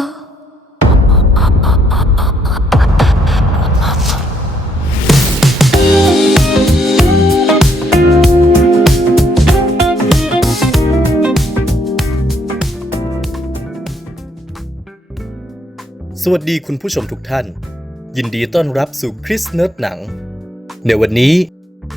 สวัสดีคุณผู้ชมทุกท่าน ยินดีต้อนรับสู่คริสเนิร์ดหนัง ในวันนี้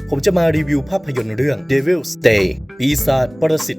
ผมจะมารีวิวภาพยนตร์เรื่อง Devil's Day ปีศาจปรสิต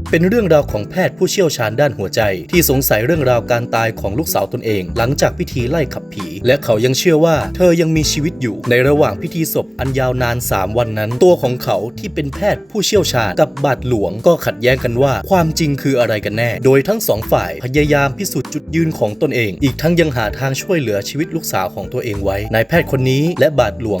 เป็นเรื่องราวของแพทย์ผู้เชี่ยวชาญด้านหัวใจ ที่สงสัยเรื่องราวการตายของลูกสาวตนเอง หลังจากพิธีไล่ขับผี และเขายังเชื่อว่า เธอยังมีชีวิตอยู่ ในระหว่างพิธีศพอันยาวนาน 3 วันนั้น ตัวของเขาที่เป็นแพทย์ผู้เชี่ยวชาญกับบาทหลวงก็ขัดแย้งกันว่า ความจริงคืออะไรกันแน่ โดยทั้งสองฝ่ายพยายามพิสูจน์จุดยืนของตนเอง อีกทั้งยังหาทางช่วยเหลือชีวิตลูกสาวของตัวเองไว้ นายแพทย์คนนี้และบาทหลวง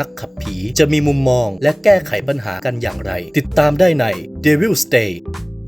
นักขับผีจะมีมุมมอง และแก้ไขปัญหากันอย่างไร ติดตามได้ใน Devil's Day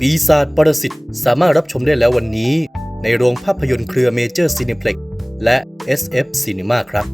ปีศาจปรสิตสามารถรับชมได้แล้ววันนี้ ในโรงภาพยนตร์เครือเมเจอร์ซีนิเพล็กและ SF Cinema ครับ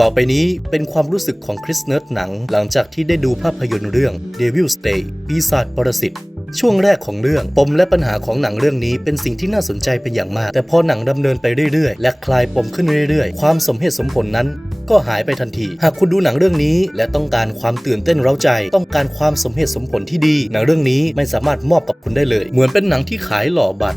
ต่อไปนี้เป็นความรู้สึกของคริสเนิร์ดหนังหลังจากที่ได้ดูภาพยนตร์เรื่อง Devil's Day ปีศาจปรสิตช่วงแรกของเรื่องปมและปัญหาของหนังเรื่องนี้เป็นสิ่งที่น่าสนใจเป็นอย่างมาก แต่พอหนังดำเนินไปเรื่อยๆ และคลายปมขึ้นเรื่อยๆ ความสมเหตุสมผลนั้น ก็หายไปทันที หากคุณดูหนังเรื่องนี้ และต้องการความตื่นเต้นเร้าใจ ต้องการความสมเหตุสมผลที่ดี หนังเรื่องนี้ไม่สามารถมอบกับคุณได้เลย เหมือนเป็นหนังที่ขายหล่อบาท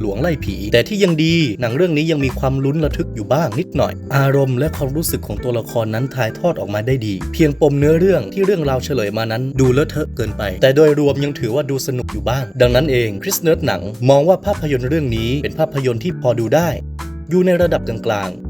หลวงไล่ผี แต่ที่ยังดี หนังเรื่องนี้ยังมีความลุ้นระทึกอยู่บ้างนิดหน่อย อารมณ์และความรู้สึกของตัวละครนั้นถ่ายทอดออกมาได้ดี เพียงปมเนื้อเรื่องที่เรื่องราวเฉลยมานั้น ดูเลอะเทอะเกินไป แต่โดยรวมยังถือว่าดูสนุกอยู่บ้าง ดังนั้นเองคริสเนิร์ดหนังมองว่าภาพยนตร์เรื่องนี้เป็นภาพยนตร์ที่พอดูได้ อยู่ในระดับกลางๆ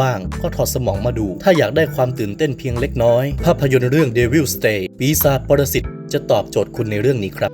ว่างๆ ก็ถอดสมองมาดู ถ้าอยากได้ความตื่นเต้นเพียงเล็กน้อย ภาพยนตร์เรื่อง Devil's Day ปีศาจปรสิตจะตอบโจทย์คุณในเรื่องนี้ครับ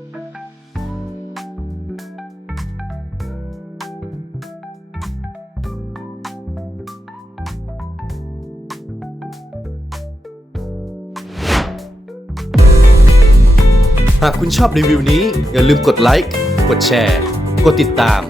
หากคุณชอบรีวิวนี้ อย่าลืมกดไลค์ กดแชร์ กดติดตาม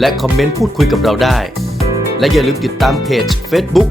และคอมเมนต์พูดคุยกับเราได้ และอย่าลืมติดตามเพจ Facebook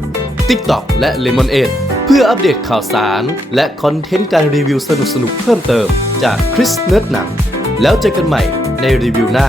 TikTok และ Lemon 8เพื่ออัปเดตข่าวสาร และคอนเทนต์การรีวิวสนุกๆเพิ่มเติมจากคริสเนิร์ดหนัง แล้วเจอกันใหม่ในรีวิวหน้า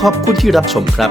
ขอบคุณที่รับชมครับ